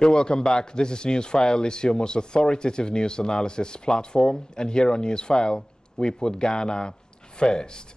You're welcome back. This is Newsfile. It's your most authoritative news analysis platform. And here on Newsfile, we put Ghana first.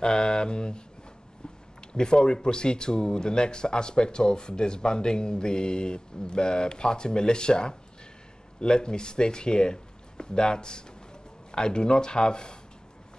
Um, before we proceed to the next aspect of disbanding the, party militia, let me state here that I do not have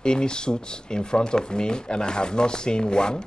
any suits in front of me and I have not seen one.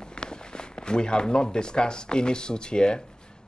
We have not discussed any suit here.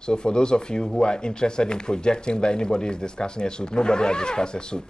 So for those of you who are interested in projecting that anybody is discussing a suit, nobody has discussed a suit.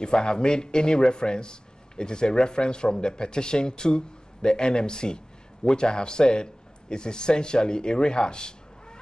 If I have made any reference, it is a reference from the petition to the NMC, which I have said is essentially a rehash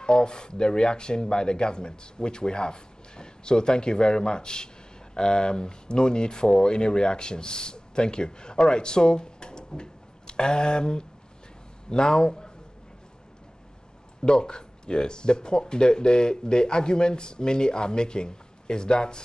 of the reaction by the government, which we have. So thank you very much. Um, no need for any reactions. Thank you. All right, so um, now, Doc. Yes. The, the, the, the argument many are making is that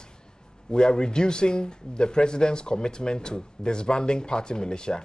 we are reducing the president's commitment to disbanding party militia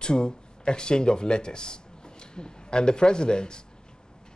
to exchange of letters. And the president,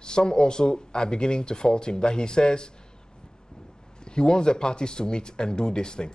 some also are beginning to fault him that he says he wants the parties to meet and do this thing.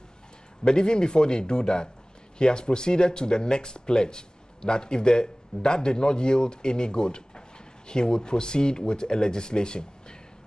But even before they do that, he has proceeded to the next pledge that if the, that did not yield any good, he would proceed with a legislation.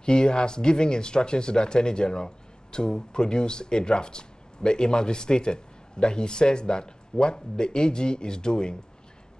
He has given instructions to the Attorney General to produce a draft, but it must be stated that he says that what the AG is doing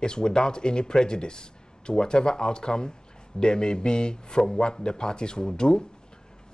is without any prejudice to whatever outcome there may be from what the parties will do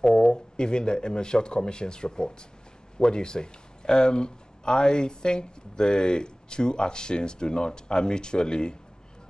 or even the Emile Short Commission's report. What do you say? Um, I think the two actions do not are mutually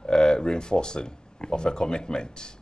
uh, reinforcing of a commitment.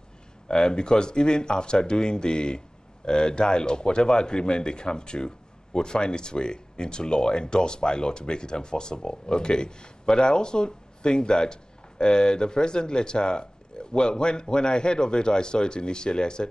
Uh, because even after doing the uh, dialogue, whatever agreement they come to would find its way into law, endorsed by law to make it enforceable. Mm -hmm. Okay. But I also think that uh, the president letter, well, when, when I heard of it or I saw it initially, I said,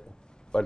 but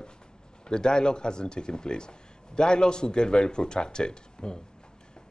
the dialogue hasn't taken place. Dialogues will get very protracted. Mm.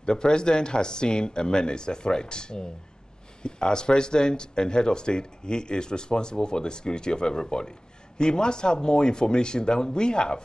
The president has seen a menace, a threat. Mm. As president and head of state, he is responsible for the security of everybody. He must have more information than we have.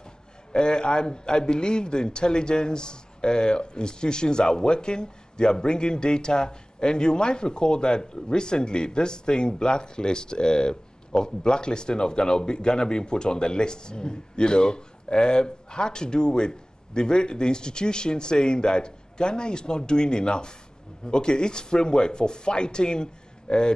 Uh, i believe the intelligence uh, institutions are working, they are bringing data, and you might recall that recently this thing, blacklist, uh, of blacklisting of Ghana, Ghana being put on the list, mm. you know, uh, had to do with the, the institution saying that Ghana is not doing enough. Mm -hmm. Okay, its framework for fighting uh,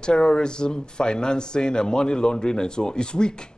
terrorism, financing, and money laundering and so on is weak.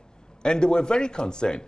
And they were very concerned.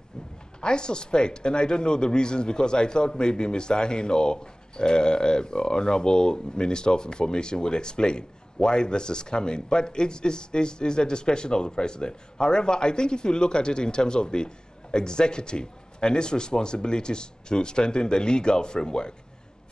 I suspect, and I don't know the reasons because I thought maybe Mr. Ahin or uh, uh, Honorable Minister of Information would explain why this is coming. But it's, it's, it's, it's the discretion of the president. However, I think if you look at it in terms of the executive and its responsibilities to strengthen the legal framework,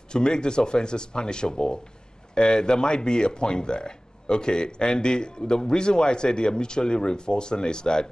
to make these offenses punishable, uh, there might be a point there. Okay, and the, the reason why I said they are mutually reinforcing is that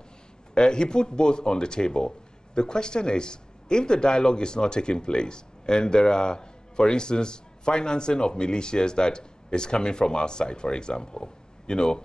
uh, he put both on the table. The question is, if the dialogue is not taking place, and there are, for instance, financing of militias that is coming from outside, for example. You know,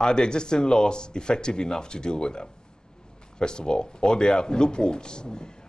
are the existing laws effective enough to deal with them, first of all? Or there are loopholes?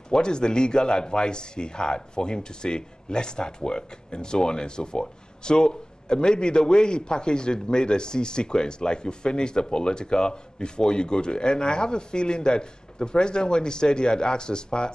What is the legal advice he had for him to say, let's start work, and so on and so forth? So uh, maybe the way he packaged it made a C sequence, like you finish the political before you go to. And I have a feeling that the president, when he said he had asked the, uh,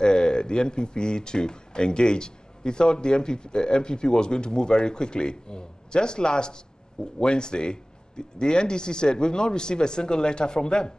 the NPP to engage, he thought the NPP, uh, NPP was going to move very quickly. Mm. Just last Wednesday, the, the, NDC said, we've not received a single letter from them.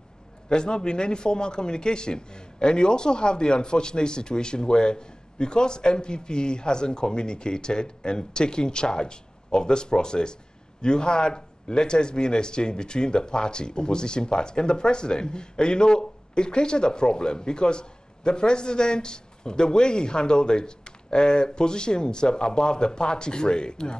There's not been any formal communication. Mm. And you also have the unfortunate situation where, because NPP hasn't communicated and taken charge of this process, you had letters being exchanged between the party, mm -hmm. opposition party, and the president. -hmm. And you know, it created a problem because the president, hmm. the way he handled it, uh, position himself above the party fray. Yeah.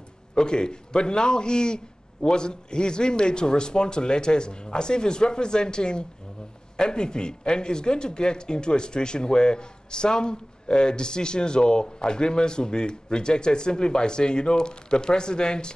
Okay, but now he was he's been made to respond to letters mm -hmm. as if he's representing mm. NPP and is going to get into a situation where some uh, decisions or agreements will be rejected simply by saying, you know, the president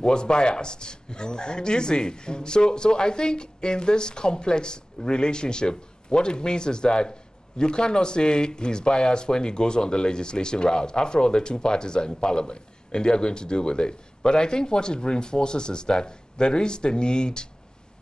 was biased. Do you see? So, so I think in this complex relationship, what it means is that you cannot say he's biased when he goes on the legislation route. After all, the two parties are in parliament and they are going to deal with it. But I think what it reinforces is that there is the need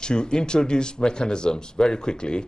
to introduce mechanisms very quickly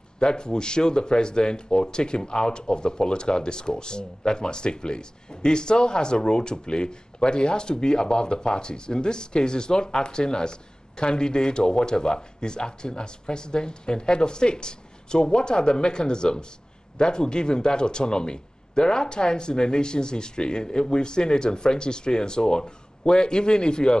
that will shield the president or take him out of the political discourse. Mm. That must take place. He still has a role to play, but he has to be above the parties. In this case, he's not acting as candidate or whatever, he's acting as president and head of state. So, what are the mechanisms that will give him that autonomy? There are times in a nation's history, we've seen it in French history and so on, where even if you are a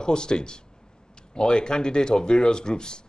hostage or a candidate of various groups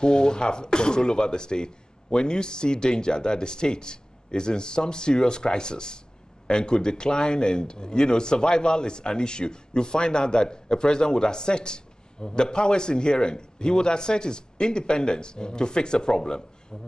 who have control over the state, when you see danger that the state is in some serious crisis and could decline and, mm -hmm. you know, survival is an issue, you find out that a president would assert mm -hmm. the powers inherent. He would assert his independence mm -hmm. to fix a problem.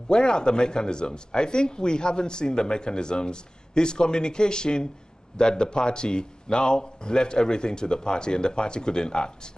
Where are the mechanisms? I think we haven't seen the mechanisms. His communication that the party now left everything to the party and the party couldn't act.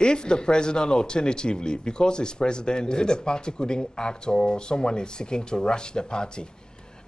If the president alternatively, because his president... Is it the party couldn't act or someone is seeking to rush the party?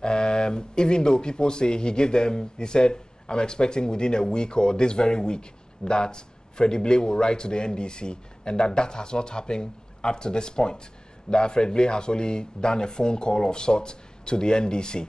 Um, even though people say he gave them, he said, I'm expecting within a week or this very week that Freddie Blay will write to the NDC and that that has not happened up to this point. That Fred Blay has only done a phone call of sorts to the NDC.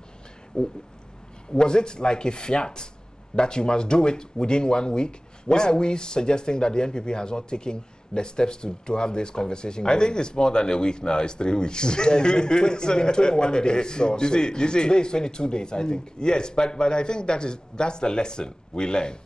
Was it like a fiat that you must do it within one week? Why are we suggesting that the NPP has not taken the steps to, to have this conversation? Going? I think it's more than a week now. It's three weeks. yeah, it's been, it's been 21 days. So, you see, you see, today is 22 days, I think. Yes, but, but I think that is, that's the lesson we learn.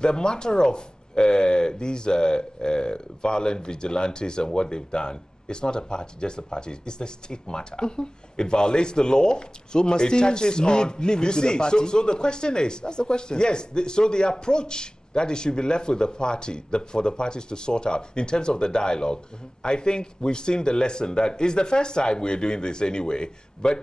The matter of uh, these uh, uh, violent vigilantes and what they've done it's not a party, just a party. It's the state matter. Mm -hmm. It violates the law. So must it touches leave, on. Leave you see, so, so the question is. That's the question. Yes. The, so the approach that it should be left with the party, the, for the parties to sort out in terms of the dialog mm -hmm. I think we've seen the lesson that is the first time we're doing this anyway, but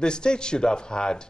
the state should have had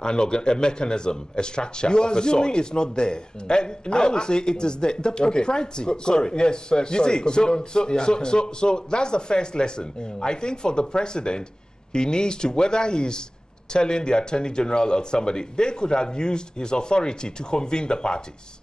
an organ, a mechanism, a structure. You are assuming it's not there. Mm. Uh, no, I would I, say it is there. The propriety. Okay. sorry. Yes, uh, You see, so, so, yeah. so, so, so that's the first lesson. Mm. I think for the president, he needs to, whether he's telling the attorney general or somebody, they could have used his authority to convene the parties.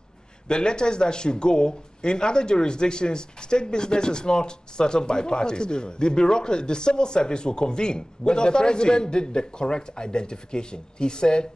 The letters that should go in other jurisdictions, state business is not settled by parties. The bureaucracy, the civil service will convene with but authority. the president did the correct identification. He said,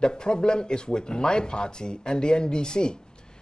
the problem is with my party and the NDC.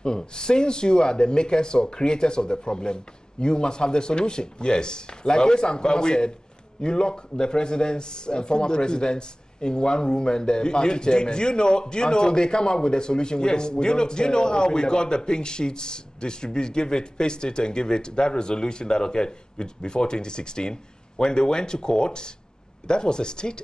Mm. Since you are the makers or creators of the problem, you must have the solution. Yes. Like well, said, you lock the presidents and former presidents in one room and the party you, chairman. Do, you know? Do you until know? they come up with a solution. Yes. do you know? Do you know uh, how we got the pink sheets distributed? Give it, paste it, and give it that resolution that occurred before 2016. When they went to court, that was a state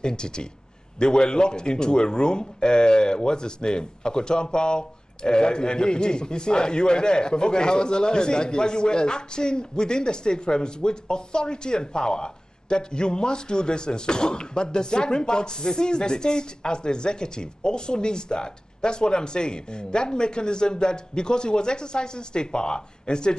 entity. They were locked okay. into hmm. a room. Uh, what's his name? Akoto Ampaw. Uh, exactly. he, he, uh, you were there. okay. I was alive you see, but you were yes. acting within the state premise with authority and power that you must do this and so on. but the that Supreme Court sees the, the state as the executive also needs that. That's what I'm saying. Mm. That mechanism that because he was exercising state power and state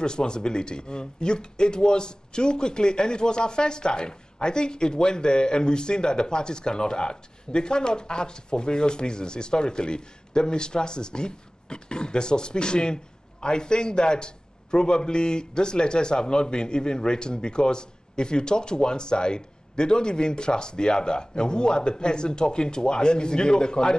responsibility, mm. you, it was too quickly, and it was our first time. I think it went there, and we've seen that the parties cannot act. They cannot act for various reasons historically. The mistrust is deep, the suspicion. I think that probably these letters have not been even written because if you talk to one side, they don't even trust the other. And mm -hmm. who are the person talking to us? You know, the are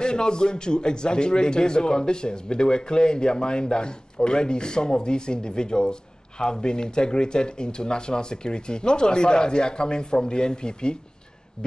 they not going to exaggerate? They, they gave the conditions, but they were clear in their mind that already some of these individuals have been integrated into national security. Not only that, they are coming from the NPP,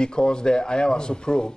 because the Ayawaso mm. Pro.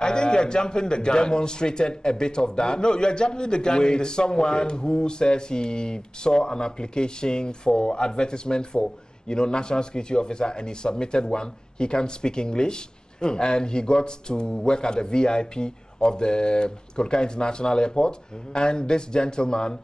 I think um, you're jumping the gun. Demonstrated a bit of that. No, you're jumping the gun. With someone okay. who says he saw an application for advertisement for you know, national security officer, and he submitted one. He can't speak English, mm. and he got to work at the VIP of the Kotoka International Airport. Mm -hmm. And this gentleman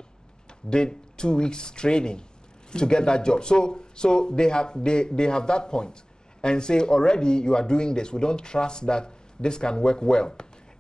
did two weeks training to get that job. So, so they have they, they have that point, and say already you are doing this. We don't trust that this can work well.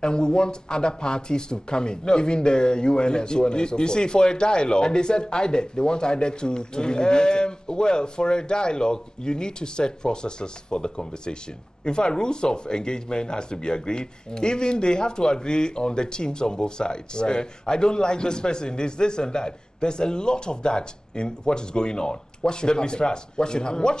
And we want other parties to come in, no, even the UN and so on you, and so you forth. You see, for a dialogue. And they said IDEG, they want IDEG to, to be. Um, well, for a dialogue, you need to set processes for the conversation. In fact, rules of engagement has to be agreed. Mm. Even they have to agree on the teams on both sides. Right. Uh, I don't like this person, this, this, and that. There's a lot of that in what is going on. What should the happen? Mistrust. What should happen? What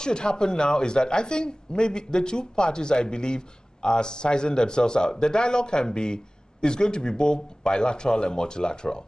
should happen now is that I think maybe the two parties, I believe, are sizing themselves out. The dialogue can be, is going to be both bilateral and multilateral.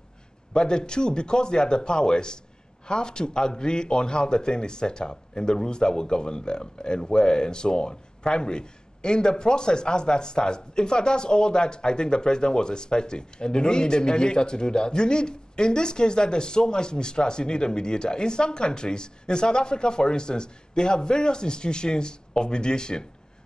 But the two, because they are the powers, have to agree on how the thing is set up and the rules that will govern them and where and so on. Primary. In the process, as that starts, in fact, that's all that I think the president was expecting. And they don't need, need a mediator to do that? You need, in this case, that there's so much mistrust, you need a mediator. In some countries, in South Africa, for instance, they have various institutions of mediation.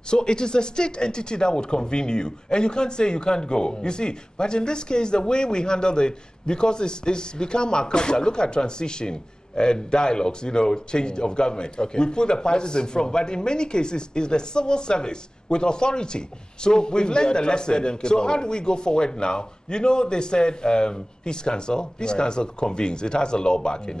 So it is a state entity that would convene you, and you can't say you can't go. Mm. You see, but in this case, the way we handle it, because it's, it's become our culture. Look at transition. Uh, dialogues, you know, change mm. of government. Okay. We put the parties in front, but in many cases, it's the civil service with authority. So we've learned the lesson. So how do we go forward now? You know, they said um, Peace Council. Peace right. Council convenes. It has a law back mm. in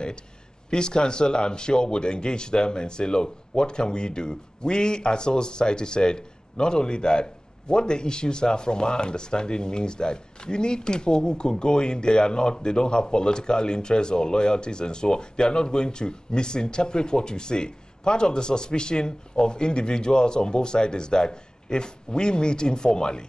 it. Peace Council, I'm sure, would engage them and say, look, what can we do? We, as a society, said, not only that, what the issues are from our understanding means that you need people who could go in, they are not, they don't have political interests or loyalties and so on. They are not going to misinterpret what you say. Part of the suspicion of individuals on both sides is that if we meet informally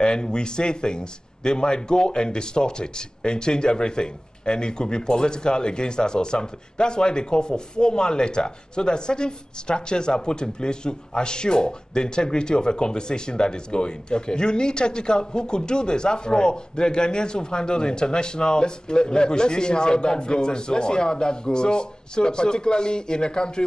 and we say things, they might go and distort it and change everything and it could be political against us or something. That's why they call for formal letter, so that certain structures are put in place to assure the integrity of a conversation that is going. Okay. You need technical who could do this. After right. all, the Ghanaians who've handled mm. international let's, let, negotiations and conflicts and so let's on. see how that goes. So, so, particularly so, in a country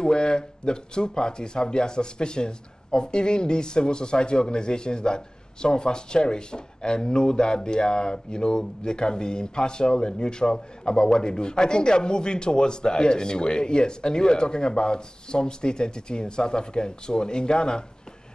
where the two parties have their suspicions of even these civil society organizations that some of us cherish and know that they are, you know, they can be impartial and neutral about what they do. I think they are moving towards that yes, anyway. Yes, and you yeah. were talking about some state entity in South Africa and so on. In Ghana,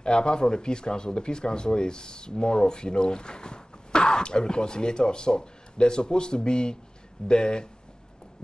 uh, apart from the Peace Council, the Peace Council is more of, you know, a reconciliator of sort. There's supposed to be the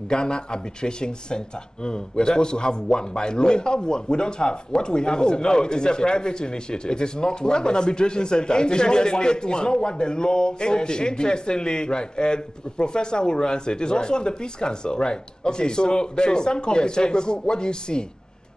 Ghana Arbitration Center. Mm. We're that, supposed to have one by law. We have one. We don't have. What we have oh, is a no, it's initiative. a private initiative. It is not. We have an arbitration center. It is not, what, it's not what the law says. Okay. Interestingly, be. right. Uh, professor who runs it is right. also on the Peace Council. Right. Okay. So, so, there so, is some competence. Yeah, so what do you see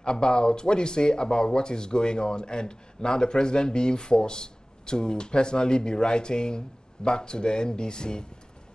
about what do you say about what is going on and now the president being forced to personally be writing back to the NDC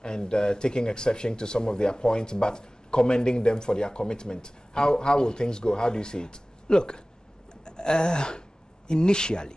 and uh, taking exception to some of their points, but commending them for their commitment. How, how will things go? How do you see it? Look, uh, initially,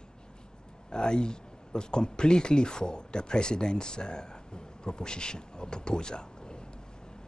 I was completely for the president's uh, proposition or proposal.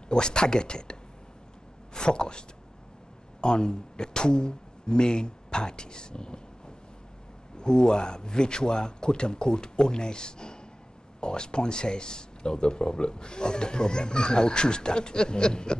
It was targeted, focused on the two main parties mm -hmm. who are virtual, quote unquote, owners or sponsors of the problem. Of the problem. I'll choose that.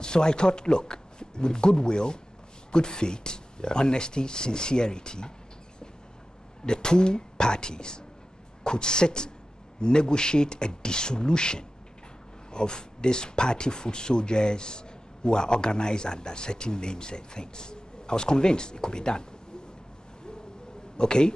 so I thought, look, with goodwill, good faith, yeah. honesty, sincerity, the two parties could sit, negotiate a dissolution of these party foot soldiers who are organized under certain names and things. I was convinced it could be done. Okay?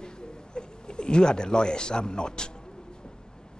You are the lawyers, I'm not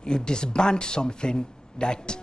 you disband something that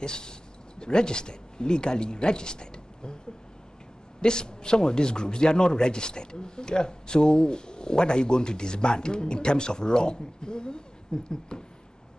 is registered, legally registered. This, some of these groups, they are not registered. Yeah. So what are you going to disband mm-hmm. in terms of law?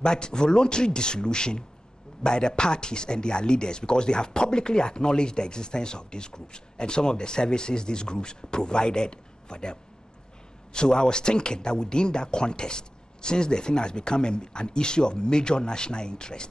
But voluntary dissolution by the parties and their leaders, because they have publicly acknowledged the existence of these groups and some of the services these groups provided for them. So I was thinking that within that context, since the thing has become a, an issue of major national interest,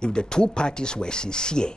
if the two parties were sincere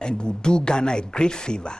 and would do Ghana a great favor,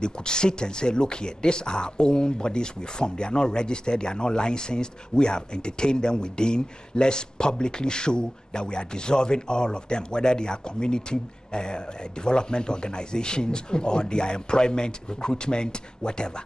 they could sit and say, look here, these are our own bodies we formed. They are not registered, they are not licensed. We have entertained them within. Let's publicly show that we are dissolving all of them, whether they are community uh, development organizations or they are employment, recruitment, whatever.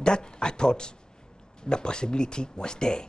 That I thought the possibility was there.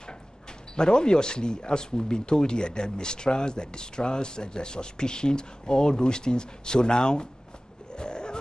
But obviously, as we've been told here, the mistrust, the distrust, the suspicions, all those things. So now,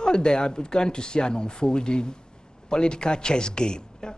uh, they are begun to see an unfolding political chess game. Yeah.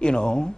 You know,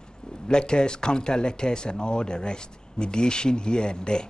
letters, counter letters, and all the rest, mediation here and there.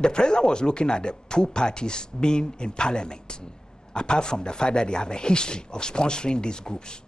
The president was looking at the two parties being in parliament, mm. apart from the fact that they have a history of sponsoring these groups,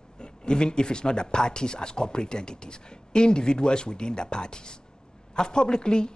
even if it's not the parties as corporate entities. Individuals within the parties have publicly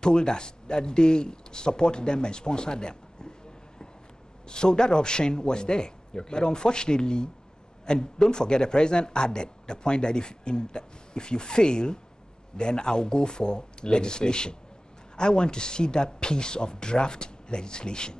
told us that they support them and sponsor them. So that option was mm. there. Okay. But unfortunately, and don't forget, the president added the point that if, in the, if you fail, then I'll go for legislation. legislation. I want to see that piece of draft legislation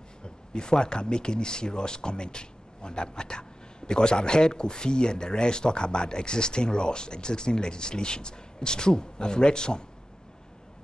before I can make any serious commentary on that matter. Because I've heard Kofi and the rest talk about existing laws, existing legislations. It's true, I've read some.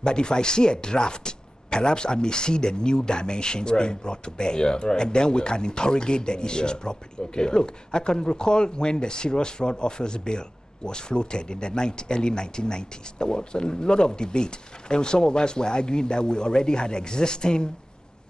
But if I see a draft, perhaps I may see the new dimensions right. being brought to bear. Yeah. Right. And then we yeah. can interrogate the issues yeah. properly. Okay. Look, I can recall when the Serious Fraud Office Bill was floated in the 90, early 1990s. There was a lot of debate. And some of us were arguing that we already had existing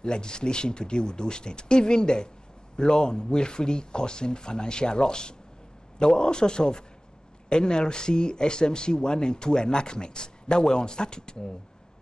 legislation to deal with those things. Even the on willfully causing financial loss. There were all sorts of NLC, SMC 1 and 2 enactments that were on statute. Mm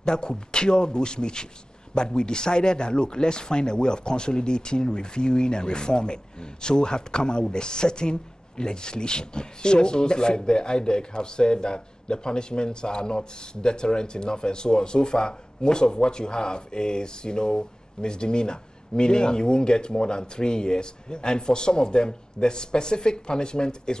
that could cure those mischiefs. But we decided that, look, let's find a way of consolidating, reviewing, and mm. reforming. Mm. So we have to come out with a certain legislation. CSOs so like the IDEG have said that the punishments are not deterrent enough and so on. So far, most of what you have is, you know, misdemeanor, meaning yeah. you won't get more than three years. Yeah. And for some of them, the specific punishment is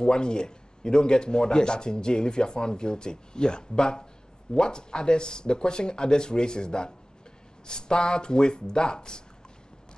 one year. You don't get more than yes. that in jail if you are found guilty. Yeah. But what others, the question others raise is that start with that.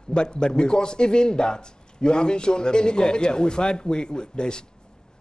But but because even that you haven't shown any yeah, commitment. Yeah, we've had we, we, there's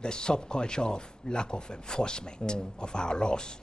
the subculture of lack of enforcement mm. of our laws,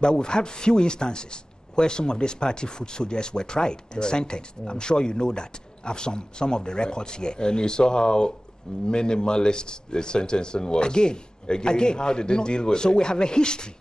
but we've had few instances where some of these party foot soldiers were tried and right. sentenced. Mm. I'm sure you know that. I have some some of the records here. And you saw how minimalist the sentencing was. Again, again, again how did they no, deal with so it? So we have a history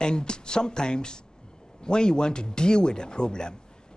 and sometimes, when you want to deal with a problem,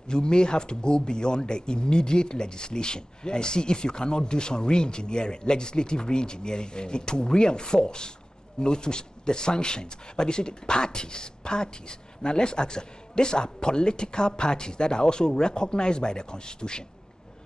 you may have to go beyond the immediate legislation yeah. and see if you cannot do some re-engineering, legislative re-engineering, mm. to reinforce you know, to the sanctions. But you see, the parties, parties. Now let's ask, these are political parties that are also recognized by the Constitution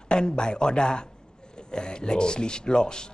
and by other uh, legislation laws.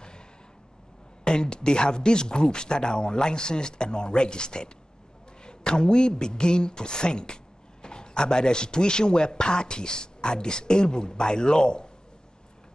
And they have these groups that are unlicensed and unregistered can we begin to think about a situation where parties are disabled by law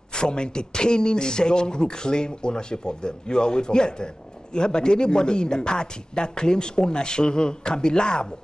from entertaining they such don't groups? claim ownership of them. You are away from yeah. that. Yeah, but anybody you, in the party that claims ownership mm-hmm. can be liable.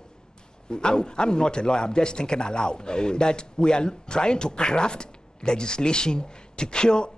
I'm, I'm not a lawyer, I'm just thinking aloud that we are trying to craft legislation to cure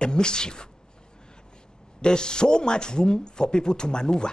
a mischief. There's so much room for people to maneuver.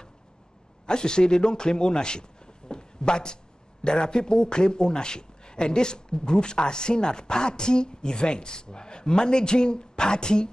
As you say, they don't claim ownership. But there are people who claim ownership. And these groups are seen at party events, managing party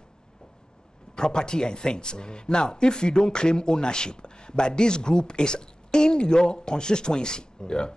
property and things. Mm-hmm. Now, if you don't claim ownership, but this group is in your constituency, yeah.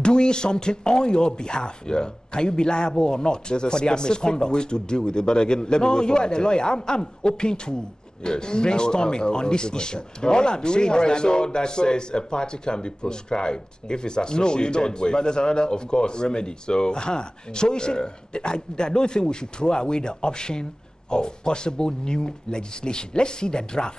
Doing something on your behalf, yeah. can you be liable or not There's for their misconduct? ways to deal with it. But again, let no, me. No, you are the lawyer. I'm, I'm open to yes. brainstorming I will, I will, on this issue. All I'm saying is that, so, that so, says a party can be proscribed mm. if it's associated no, you don't, with. But there's another of course remedy. So, uh-huh. mm. so you see, uh, I, I, don't think we should throw away the option of oh. possible new legislation. Let's see the draft.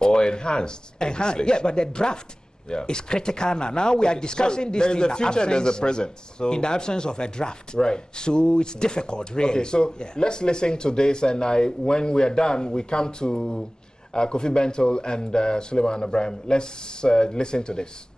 Or enhanced. Enhanced. Yeah, but the draft yeah. is critical now. Now we are discussing so this there is in the future, absence, there's a present. So in the absence of a draft. Right. So it's difficult, really. Okay, so yeah. let's listen to this, and I, when we are done, we come to uh, Kofi Bentil and uh, Sulemana Braimah. Let's uh, listen to this.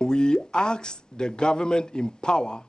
We asked the government in power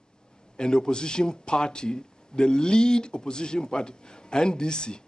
and the opposition party, the lead opposition party, NDC.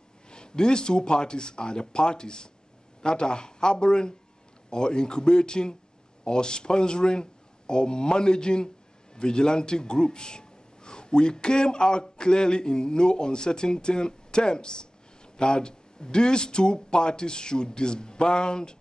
These two parties are the parties that are harboring or incubating or sponsoring or managing vigilante groups. We came out clearly in no uncertain terms that these two parties should disband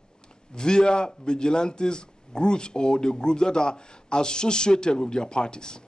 their vigilante groups or the groups that are associated with their parties.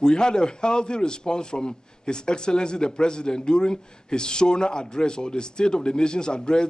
We had a healthy response from His Excellency the President during his SONA address or the State of the Nation's address.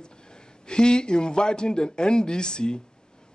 He inviting the NDC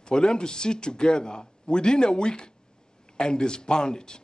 for them to sit together within a week and disband it.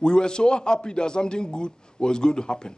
We were so happy that something good was going to happen.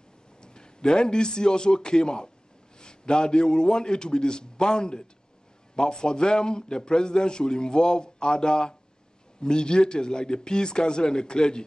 The NDC also came out that they would want it to be disbanded, but for them, the president should involve other mediators like the Peace Council and the clergy.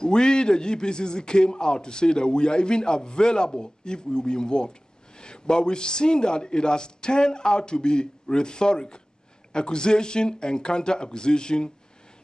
We, the GPCC, came out to say that we are even available if we will be involved. But we've seen that it has turned out to be rhetoric, accusation and counter accusation.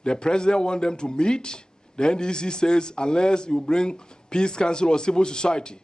The president wants them to meet. The NDC says, unless you bring Peace Council or civil society.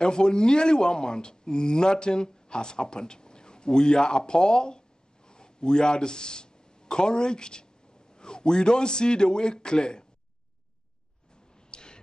And for nearly one month, nothing has happened. We are appalled. We are discouraged. We don't see the way clear.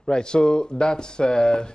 Right, so that's uh,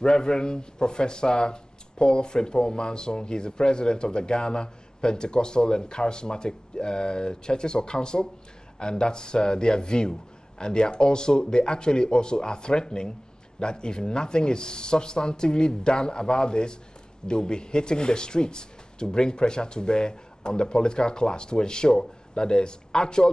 Reverend Professor Paul Frimpong-Manso. He's the president of the Ghana Pentecostal and Charismatic uh, Churches or Council, and that's uh, their view. And they are also, they actually also are threatening that if nothing is substantively done about this, they'll be hitting the streets to bring pressure to bear on the political class to ensure that there's actual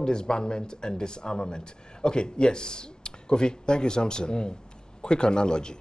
disbandment and disarmament. Okay, yes, Kofi. Thank you, Samson. Mm. Quick analogy.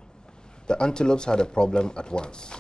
The antelopes had a problem at once.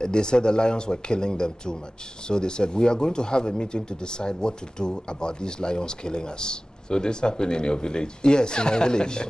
They said the lions were killing them too much. So they said, we are going to have a meeting to decide what to do about these lions killing us. So this happened in your village? Yes, in my village.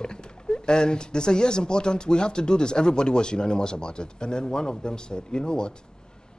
And they said, yes, important, we have to do this. Everybody was unanimous about it. And then one of them said, you know what?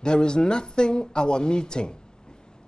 There is nothing our meeting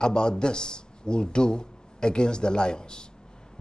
about this will do against the lions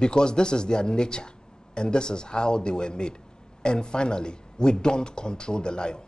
because this is their nature and this is how they were made. And finally, we don't control the lions.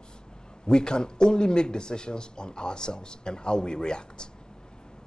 We can only make decisions on ourselves and how we react.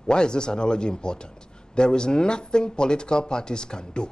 Why is this analogy important? There is nothing political parties can do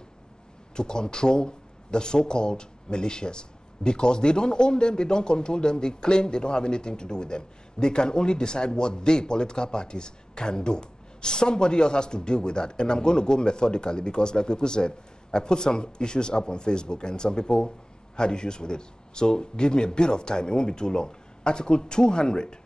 to control the so-called militias because they don't own them, they don't control them, they claim they don't have anything to do with them. They can only decide what they, political parties, can do. Somebody else has to deal with that. And I'm mm going to go methodically because, like people said, I put some issues up on Facebook and some people had issues with it. So give me a bit of time, it won't be too long. Article 200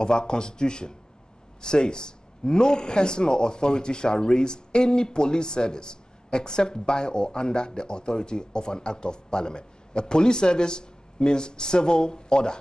of our Constitution says no person or authority shall raise any police service except by or under the authority of an act of parliament. A police service means civil order,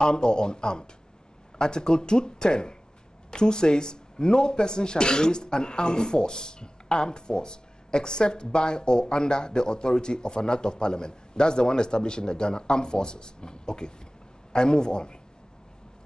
armed or unarmed. Article 210 2 says, No person shall raise an armed force, armed force, except by or under the authority of an act of parliament. That's the one established in the Ghana Armed Forces. Okay, I move on.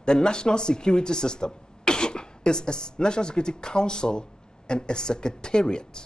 The national security system is a national security council and a secretariat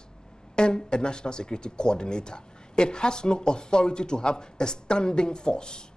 and a national security coordinator. It has no authority to have a standing force.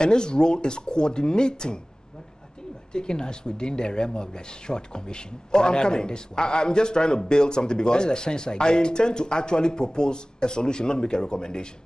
And its role is coordinating. But I think you're taking us within the realm of the short commission. Oh, I'm coming. I, am just trying to build something because I, I intend to actually propose a solution, not make a recommendation.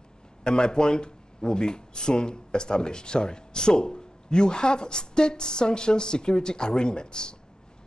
And my point will be soon established. Okay, sorry. So, you have state sanctioned security arrangements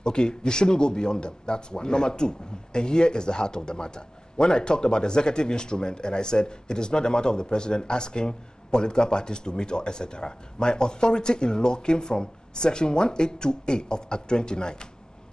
Okay, you shouldn't go beyond them. That's one. Yeah. Number 2 mm -hmm. and here is the heart of the matter. When I talked about executive instrument and I said it is not a matter of the president asking political parties to meet or etc. My authority in law came from section 182A of Act 29.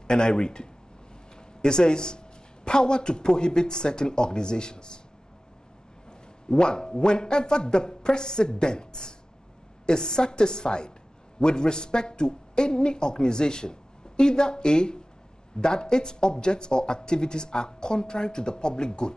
And I read. It says, power to prohibit certain organizations. One, whenever the president is satisfied with respect to any organization Either A, that its objects or activities are contrary to the public good,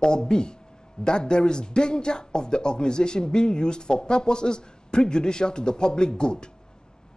or B, that there is danger of the organization being used for purposes prejudicial to the public good.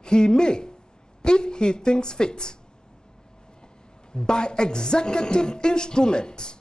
He may, if he thinks fit, by executive instrument,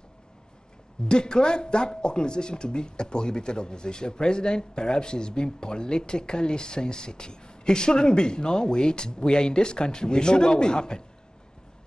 declare that organization to be a prohibited organization. The president perhaps is being politically sensitive. He shouldn't be. No, wait. We are in this country. We know what be. will happen.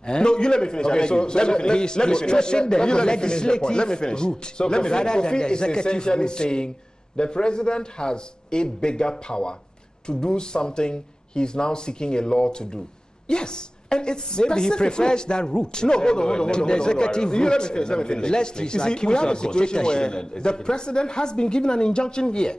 Eh? No, you let me finish. Okay, so, so, let, me, let, he's, let, he's choosing the legislative let me finish. route. So let me rather than the executive is essentially route. saying the president has a bigger power to do something he's now seeking a law to do. Yes, And it's Maybe he prefers that route. No, hold on, hold on, hold on. The executive You let me route. finish, let me finish. Lest he's You see, accused we have a situation where the president has been given an injunction here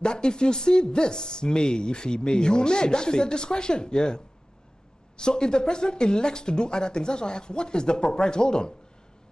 that if you see this, May, if he may. you may. seems That is the fit. discretion. Yeah. So if the president elects to do other things, that's why I ask, what is the propriety? Hold on.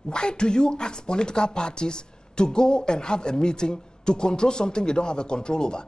Why do you ask political parties to go and have a meeting to control something they don't have a control over?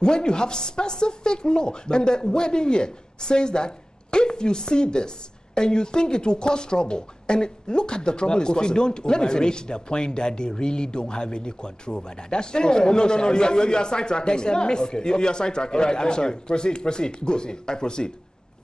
When you have specific law, and the wording here says that if you see this and you think it will cause trouble, and it, look at the trouble But it's if you causing. don't Let me finish. the point that they really don't have any control over that. That's No, also no, no, almost no. You are, you are, sidetracking There's me. a myth. Okay. You, you are sidetracking. All right, I'm sorry. you. Proceed, proceed, proceed. Good. I proceed.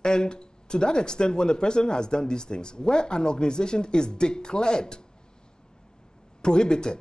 And to that extent, when the president has done these things, where an organization is declared prohibited,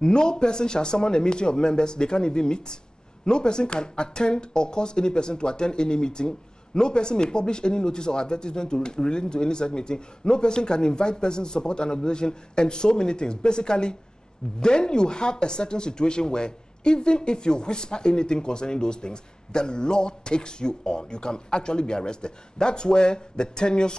no person shall summon a meeting of members, they can't even meet. No person can attend or cause any person to attend any meeting. No person may publish any notice or advertisement to, relating to any such meeting. No person can invite persons to support an organization, and so many things. Basically, then you have a certain situation where even if you whisper anything concerning those things, the law takes you on. You can actually be arrested. That's where the tenuous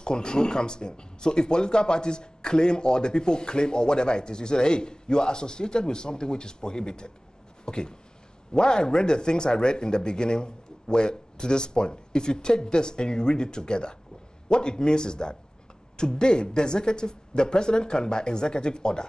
control comes in. So if political parties claim or the people claim or whatever it is, you say, hey, you are associated with something which is prohibited. Okay. Why I read the things I read in the beginning were to this point. If you take this and you read it together, what it means is that today the executive, the president can by executive order,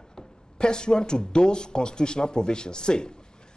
pursuant to those constitutional provisions, say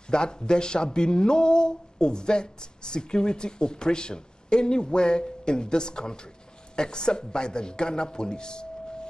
that there shall be no overt security operation anywhere in this country except by the Ghana police.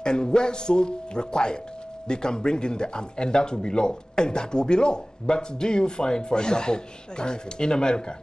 And where so required, they can bring in the army. And that will be law. And that will be law. But do you find, for example, in America,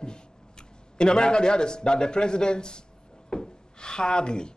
In America, that, they had this. that the president hardly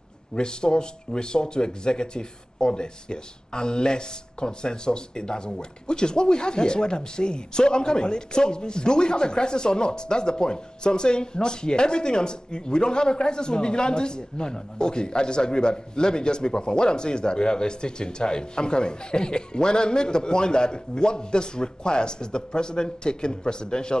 restores, resort to executive orders Yes. unless consensus it doesn't work. Which is what we have That's here. That's what I'm saying. So I'm coming. So do we have a crisis or not? That's the point. So I'm saying Not yet. Everything I'm s- we don't have a crisis with No, vigilantes. not yet. No, no, no, not Okay, I disagree, but let me just make my point. What I'm saying is that We have a stitch in time. I'm coming. when I make the point that what this requires is the president taking presidential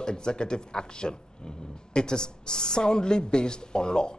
executive action, mm-hmm. it is soundly based on law.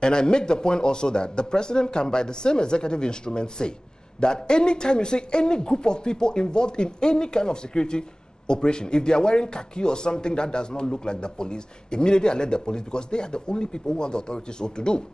Yeah. And I make the point also that the president can, by the same executive instrument, say that anytime you see any group of people involved in any kind of security operation, if they are wearing khaki or something that does not look like the police, immediately alert the police because they are the only people who have the authority so to do.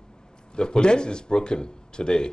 The police Then- is broken today.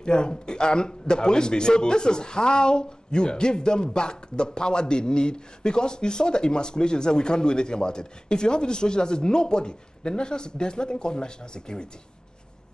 Um, the Haven't police. So this to- is how you Yeah. give them back the power they need because you saw the emasculation. They said we can't do anything about it. If you have a situation that says nobody, the national, there's nothing called national security.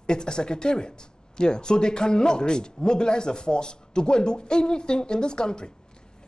It's a secretariat. Yeah. So they cannot Agreed. mobilize the force to go and do anything in this country.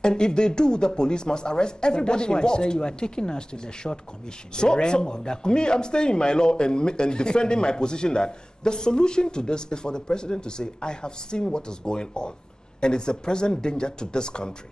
And if they do, the police must arrest But everybody that's why involved. I say you are taking us to the short commission, the So, realm so of that me, I'm staying in my law and, and defending my position that the solution to this is for the president to say, I have seen what is going on, and it's a present danger to this country.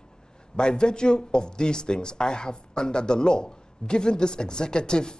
By virtue of these things, I have, under the law, given this executive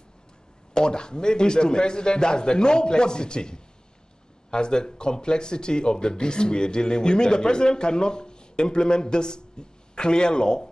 order, Maybe the instrument, president that has the nobody- complexity. Has the complexity of the beast we are dealing with. You mean the president cannot implement this clear law?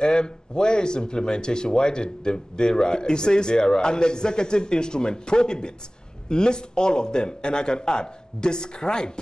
Um, where is implementation? Why did they, they rise? It says they an executive instrument prohibits, list all of them, and I can add, describe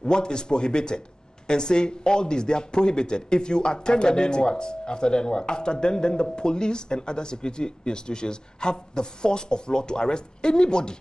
what is prohibited, and say all these they are prohibited. If you attend After a then meeting, what? After then what? after then, then the police and other security institutions have the force of law to arrest anybody,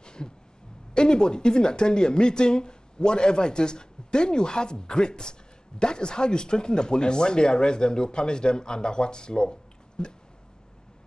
anybody, even attending a meeting, whatever it is. Then you have grit. That is how you strengthen the police. And when they arrest them, they'll punish them under what law?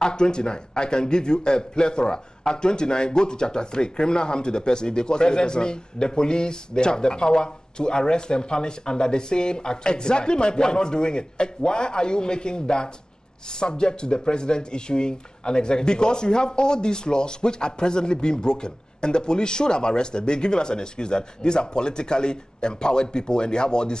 Act 29, I can give you a plethora. Act 29, go to chapter 3, criminal harm to the person. If they cause any person- Presently, the police they have the power to arrest and punish under the same Act. 29. Exactly my point. They are not doing it. Why are you making that subject to the president issuing an executive? Because order? you have all these laws which are presently being broken. And the police should have arrested. They've given us an excuse that these are politically empowered people and they have all these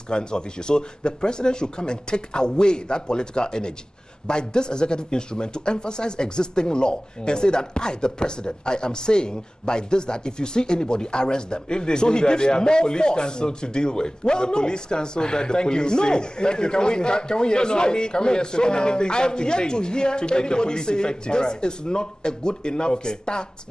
kinds of issues. So the president should come and take away that political energy. By this executive instrument to emphasize existing law and say that I, the president, I am saying by this that if you see anybody, arrest them. If they so do he that, gives they have the more police force. council to deal with. Well, the no. police council that the Thank you. No. say. Thank you. Can we, can, can we hear No, no, I mean, Can we hear so many things I have have to yet to hear to make anybody police say effective. this Alright. is not a good enough Okay. start to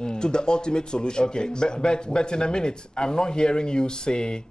mm. the ultimate solution. Okay, but, but, but in a minute, I'm not hearing you say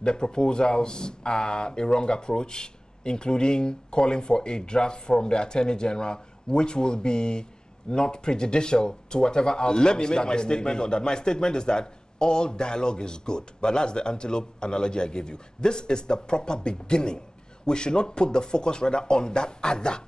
the proposals are a wrong approach, including calling for a draft from the Attorney General, which will be not prejudicial to whatever outcomes Let me make my statement on that. My statement is that all dialogue is good, but that's the antelope analogy I gave you. This is the proper beginning. We should not put the focus rather on that other.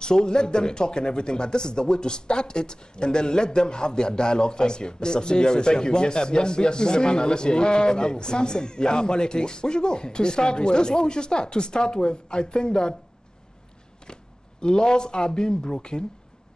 So let them talk and everything, but this is the way to start it, and then let them have their dialogue. Thank as you. The This- subsidiary. Thank you. Yes, yes, yes, bit- Sulemana, let's hear you. Um, Samson, Yeah. Our politics. We should go. to start with, That's why we should start. to start with, I think that laws are being broken,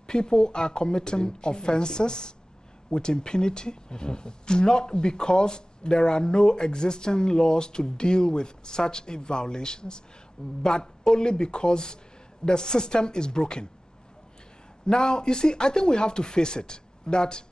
people are committing offenses with impunity, not because there are no existing laws to deal with such violations, but only because the system is broken. Now, you see, I think we have to face it that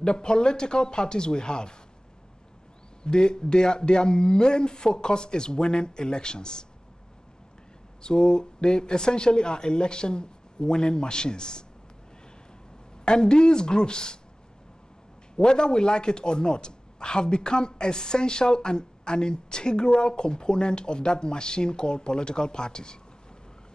the political parties we have, they, their, their main focus is winning elections. So they essentially are election winning machines. And these groups, whether we like it or not, have become essential and an integral component of that machine called political parties.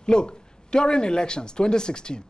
Look, during elections 2016,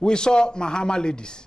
we saw Mahama ladies.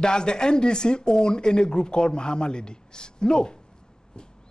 Does the NDC own any group called Mahama ladies? No.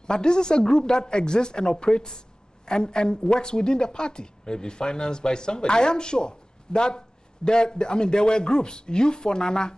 But this is a group that exists and operates and, and works within the party. Maybe financed by somebody. I am sure that there, I mean, there were groups. Youth for Nana.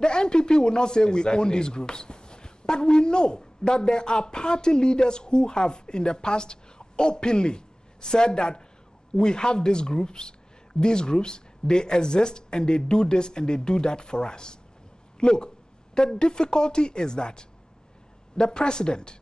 The NPP will not say we own Exactly. these groups. But we know that there are party leaders who have in the past openly said that we have these groups, these groups, they exist and they do this and they do that for us. Look, the difficulty is that the president,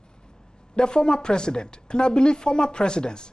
the former president, and I believe former presidents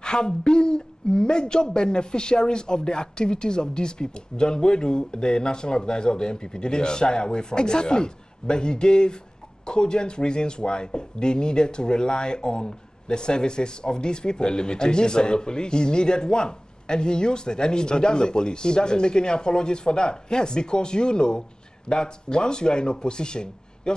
have been major beneficiaries of the activities of these people. John Boadu, the national organizer of the NPP, didn't Yeah. shy away from this Exactly. but he gave cogent reasons why they needed to rely on the services of these people. The and he limitations of the police. He needed one, and he used it, and he, he doesn't. the police. He doesn't Yes. make any apologies for that. Yes. because you know that once you are in opposition, your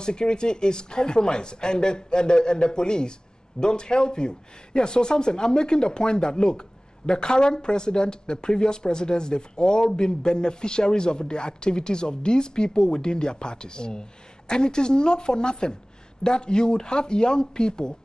security is compromised, and the and the and the police don't help you. Yeah, so Samson, I'm making the point that look, the current president, the previous presidents, they've all been beneficiaries of the activities of these people within their parties. Mm. And it is not for nothing that you would have young people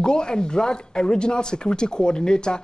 go and drag a regional security coordinator.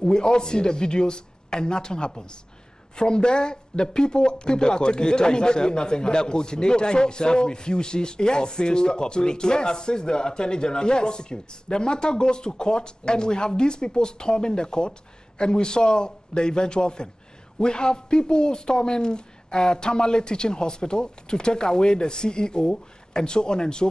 We all see the videos and nothing happens. From there, the people people the are taking. coordinator I mean, exactly the- nothing the coordinator No, so- himself so- refuses or fails to, to, to, cooperate. to Yes. assist the attorney general yes, to prosecute. The matter goes to court, and we have these people storming the court, and we saw the eventual thing. We have people storming uh, Tamale Teaching Hospital to take away the CEO, and so on and so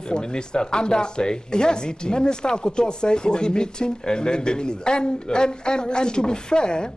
forth. Minister Akoto Under- say in the yes, meeting. Minister Akoto say in the meeting, and then they, and, and, and, and to be fair,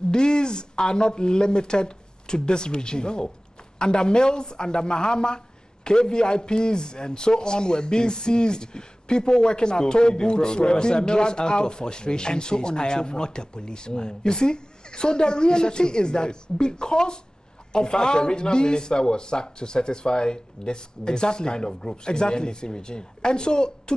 these are not limited to this regime. No. Under Mills, under Mahama, KVIPs and so on were being seized. People working School at toll booths were being Professor dragged out out, of frustration and so says, on I and so am forth. not a policeman. You see, so the reality is that because of In fact, how the regional these minister was sacked to satisfy this, this Exactly. kind of groups Exactly. in the NDC regime. And so, to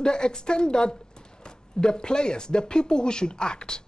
the extent that the players, the people who should act,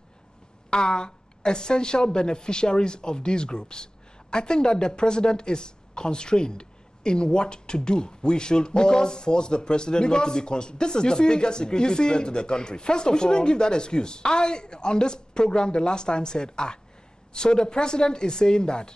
are essential beneficiaries of these groups, I think that the president is constrained in what to do. We should all force the president not to be constrained. This is the see- biggest security see, threat to the country. first of we shouldn't all- give that excuse. I, on this program the last time, said, ah, so the president is saying that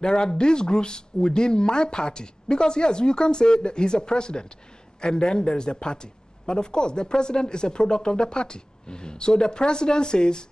there are these groups within my party. Because, yes, you can say that he's a president, and then there is the party. But of course, the president is a product of the party. Mm-hmm. So the president says,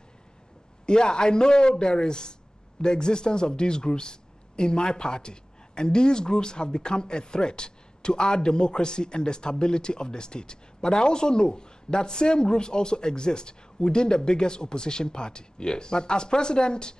yeah, I know there is the existence of these groups in my party, and these groups have become a threat to our democracy and the stability of the state. But I also know that same groups also exist within the biggest opposition party. Yes. But as president,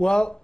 Well,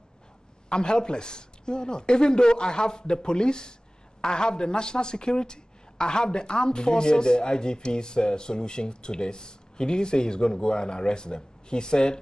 I'm helpless. You are not. Even though I have the police, I have the national security, I have the armed Did forces. you hear the IGP's uh, solution to this? He didn't say he's going to go and arrest them. He said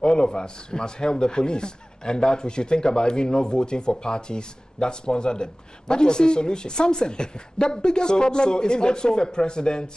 all of us must help the police and that we should think about even not voting for parties that sponsor them. but you see, the solution. Samson, the biggest so, problem so is if, the, also if a president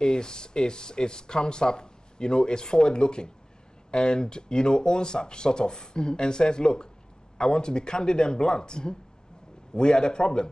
is, is, is comes up, you know, is forward looking and, you know, owns up sort of Mm-hmm. and says, look, I want to be candid and blunt. We are the problem.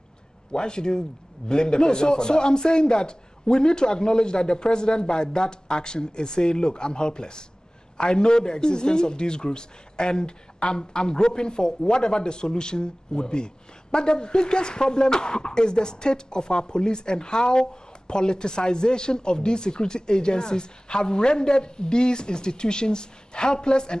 Why should you blame the no. president So, for so that? I'm saying that we need to acknowledge that the president, by that action, is saying, "Look, I'm helpless. I know the existence Mm-hmm. of these groups, and I'm I'm groping for whatever the solution would be." But the biggest problem is the state of our police and how politicization of these security agencies have rendered these institutions helpless and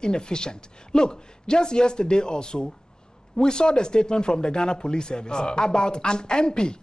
inefficient. Look, just yesterday also, we saw the statement from the Ghana Police Service about an MP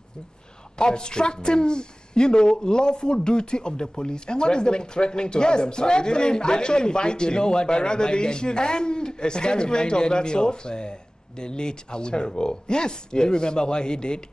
obstructing, you know, lawful duty of the police. And what is the threatening to yes, have them sacked. They threatening didn't, they didn't actually. invite You know what but rather they reminded issued? And a statement of that sort. of uh, the late Awudu. Terrible. yes, Do you remember what he did?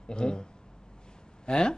Huh?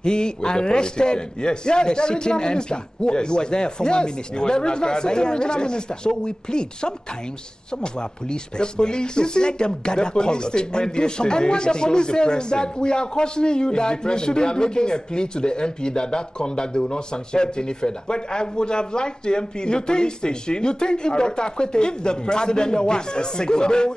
He With arrested politician. Yes. Yes. the the sitting regional MP. Who, Yes. He was there, a former yes, minister. He was the in regional, Accra sitting then. minister. So we plead. Sometimes some of our police personnel, police- you You see, let them gather the police courage and do yesterday something. and what the police so says is that we are cautioning you It's that you depressing. They are shouldn't do making a plea to the MP that that conduct they will not sanction it any further. But I would have liked the MP in You the police station. you think if Dr. Akwete If the president the one, a signal- they will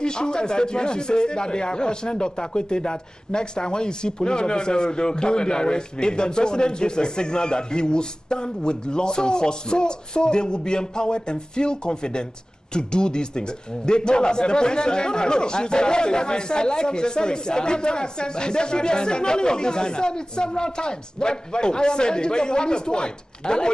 issue a statement to say that they are cautioning Dr. Akwete that next time when you see police No, no, officers they'll come doing and their work, arrest me. If the so president gives a signal that he will stand with law So- enforcement, so- so- they will be empowered and feel confident to do these things. They tell us the the president- president. no, no, no, no, no, I- no, I- no, I- no, no, no, like some- his some- spirit. some- some- Ghana- some- Ghana- There should be a Ghana- signaling of He this. said it several times. But, that but, I am urging the you have police a to point. act. The I like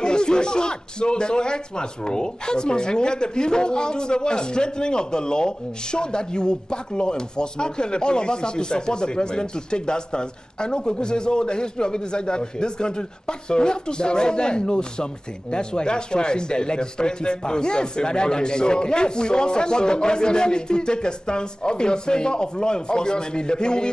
police act. So, so heads must roll. Heads must and rule. get the You people know, who out do the work. A strengthening of the law show that you will back law enforcement. How can the All of us have to support the president to take that stance. I know Kweku says, oh, the history of it is like that. Okay. This country, but So we have to The start president somewhere. knows something. That's why That's he's choosing the the legislative president part Yes. rather than the executive. We all support the president to take a stance in favor of law enforcement, the he will be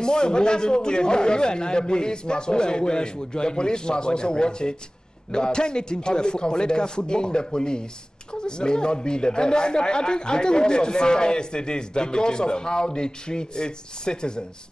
more emboldened what to do that. You and I the police must also and the the watch president? it. They'll turn it into a fo- political football. in the police may not. not be the best. And then- I think- I think we got need the to letter say- yesterday is because of them. how they treat It's- citizens.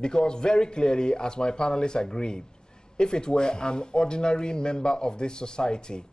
Because very clearly, as my panelists agree, if it were an ordinary member of this society,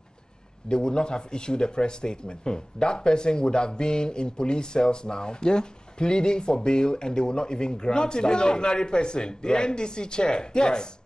they would not have issued a press statement. Hmm. That person would have been in police cells now, Yeah. pleading for bail, and they will not even grant Not even an ordinary person. The Right. NDC chair. Yes.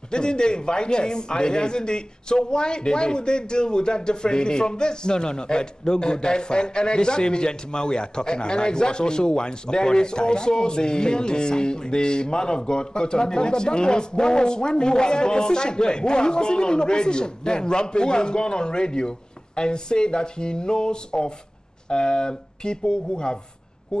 Didn't they invite Yes, him? they hasn't they? So why They why did. would they deal with that differently from this? No, no, no. But And- don't go and- that and- far. and- and this same exactly- gentleman we are talking And, about and was exactly, also once there upon is a time. also the, the, the man of God, But, but, but, but that, was, that was when he was in opposition. who has was gone even on radio, opposition. Rampaging. who has gone on radio and say that he knows of um, people who have who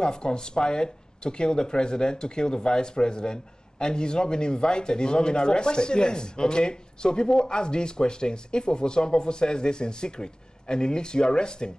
have conspired to kill the president, to kill the vice president, and he's not been invited, he's not mm. been arrested. Yes. Okay, mm. so people ask these questions. If Ofosu-Ampofo says this in secret and he leaks, you arrest him,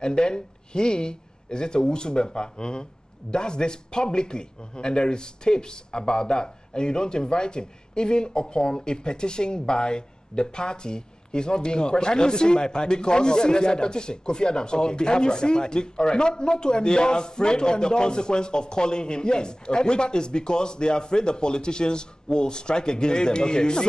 and then he is it Owusu Bempah mm-hmm. does this publicly, mm-hmm. and there is tapes about that, and you don't invite him, even upon a petition by the party. He's not being No, questioned. And you petition see- by party. because- Yeah, see- there's a Adams. petition. Kofi Adams. On Okay. behalf And you of the see, party. All right. not, not to endorse, They are afraid not to of the endorse- consequence of calling him Yes, in, okay. which but- is because they are afraid the politicians will strike against Maybe them. you So need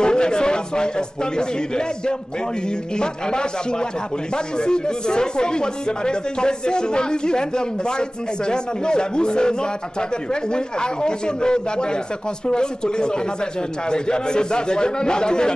there another must be batch a of police standing- leaders. Let them call Maybe him you in need and another let's see batch what of happens. police But you leaders see, to the do same work. police The at the president top- says they the should same not police then them a invite certain a sense journalist that who we will says not that attack But the you. president We- has I been also giving know them- that there Yeah. is a conspiracy Those to police kill officers another retired journalist. with The journalist, their the benefits. journalist Not doesn't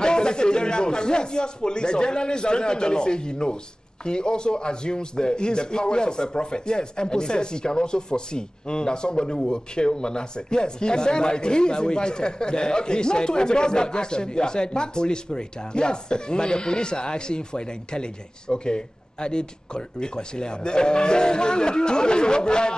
to the he police The journalist doesn't the actually say he knows. He also assumes the, He's- the powers yes, of a prophet. yes, and he says he can also foresee that somebody will kill Manasseh. Yes, He's and then invited. he is invited. the- Okay. he Not said, to no, endorse that action, yeah. He said But- police spirit. Huh? Yes. But the police are asking for the intelligence. Okay. I did co- reconcile. Then why would you- be right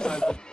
back.